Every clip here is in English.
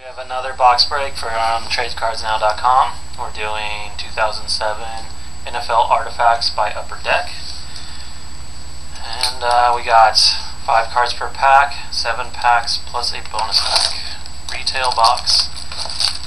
We have another box break from TradesCardsNow.com. We're doing 2007 NFL Artifacts by Upper Deck. And uh, we got five cards per pack, seven packs plus a bonus pack. Retail box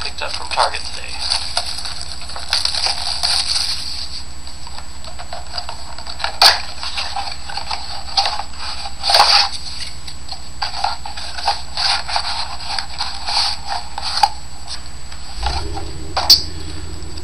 picked up from Target today.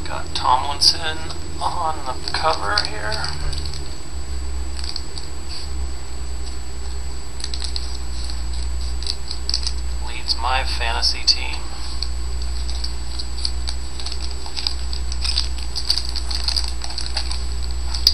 Got Tomlinson on the cover here. Leads my fantasy team.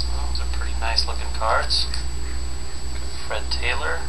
Those are pretty nice looking cards. Fred Taylor.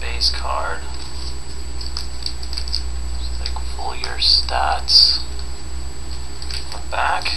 Base card. Year stats. Back.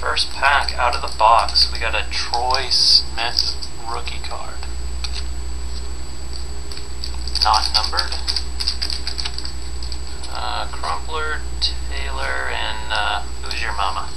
First pack out of the box, we got a Troy Smith rookie card. Not numbered. Uh, Crumpler, Taylor, and uh, who's your mama?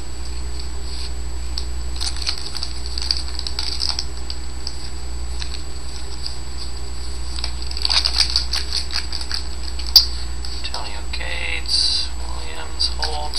Antonio Gates, Williams, Holt,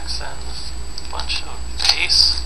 Jackson, bunch of base.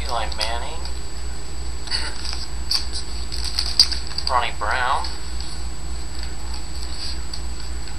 Eli Manning, Ronnie Brown,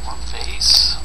more base.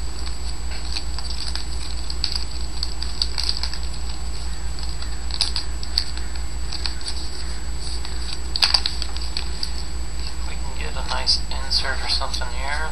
We can get a nice insert or something here.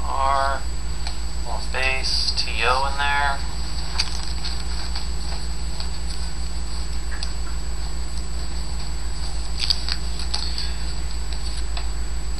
R, more base, TO in there.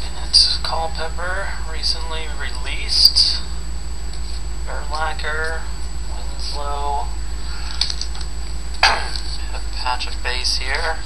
And Culpepper, recently released. Urlacher, Winslow. a patch of base here.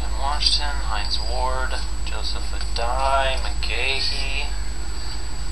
Ian Washington, Hines Ward, Joseph Addai, McGahee.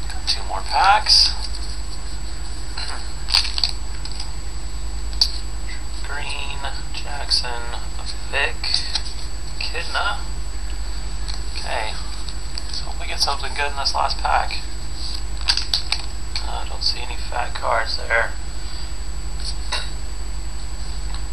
Got two more packs. Green, Jackson, Vick, Kitna. Okay, let's hope we get something good in this last pack. Uh, I don't see any fat cards there.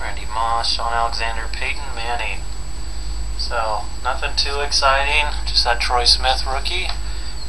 Randy Moss, Shaun Alexander, Peyton Manning. So, nothing too exciting, just that Troy Smith rookie.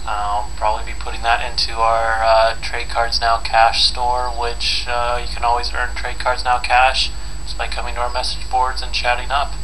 I'll probably be putting that into our uh, Trade Cards Now Cash store, which uh, you can always earn Trade Cards Now Cash just by coming to our message boards and chatting up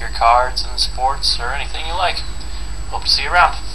your cards and sports or anything you like. To see you around.